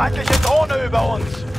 Feindliche Drohne über uns.